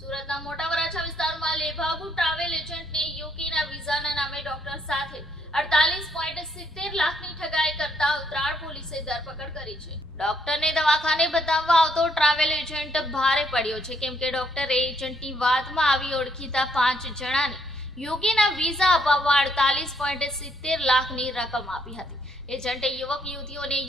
સુરતના મોટા વરાછા વિસ્તારમાં લેભાગુ ટ્રાવેલ એજન્ટને યુકેના વિઝાના નામે ડોક્ટર સાથે અડતાલીસ પોઈન્ટ સિત્તેર લાખની ઠગાઈ કરતા ઉત્તરાળ પોલીસે ધરપકડ કરી છે. ડોક્ટરને દવાખાને બતાવવા આવતો ટ્રાવેલ એજન્ટ ભારે પડ્યો છે. કેમ કે ડોક્ટરે એજન્ટની વાતમાં આવી ઓળખીતા પાંચ જણાને યુકેના વિઝા અપાવવા અડતાલીસ પોઈન્ટ સિત્તેર લાખની રકમ આપી હતી. એજન્ટે યુવક યુવતીઓને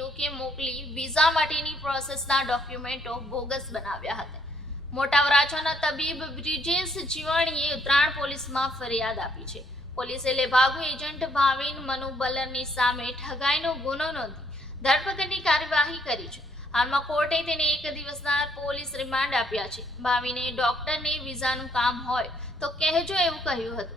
યુકે મોકલી વિઝા માટેની પ્રોસેસના ડોક્યુમેન્ટો બોગસ બનાવ્યા હતા. મોટા વરાછાના તબીબ બ્રિજેશ જીવાણીએ ઉત્તરાયણ પોલીસમાં ફરિયાદ આપી છે. પોલીસે લેભાગુ એજન્ટ ભાવિન મનુબલરની સામે ઠગાઈનો ગુનો નોંધી ધરપકડની કાર્યવાહી કરી છે. હાલમાં કોર્ટે તેને એક દિવસના પોલીસ રિમાન્ડ આપ્યા છે. ભાવિને ડોક્ટરને વિઝાનું કામ હોય તો કહેજો એવું કહ્યું હતું.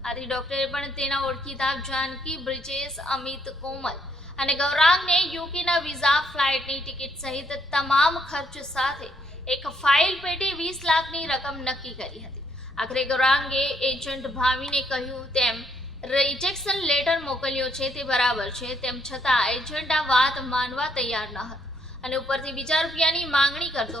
આથી ડોક્ટરે પણ તેના ઓળખીતા જાનકી, બ્રિજેશ, અમિત, કોમલ અને ગૌરાંગને યુકેના વિઝા, ફ્લાઇટની ટિકિટ સહિત તમામ ખર્ચ સાથે એક ફાઇલ પેટે વીસ લાખની રકમ નક્કી કરી હતી. આખરે ગૌરાંગે એજન્ટ ભાવીને કહ્યું, તેમ રિજેક્શન લેટર મોકલ્યો છે તે બરાબર છે, તેમ છતાં એજન્ટ આ વાત માનવા તૈયાર ન હતો અને ઉપરથી બીજા રૂપિયાની માંગણી કરતો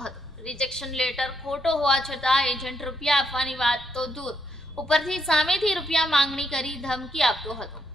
હતો. રિજેક્શન લેટર ખોટો હોવા છતાં એજન્ટ રૂપિયા આપવાની વાત તો દૂર. ઉપરથી સામેથી રૂપિયા માંગણી કરી ધમકી આપતો હતો.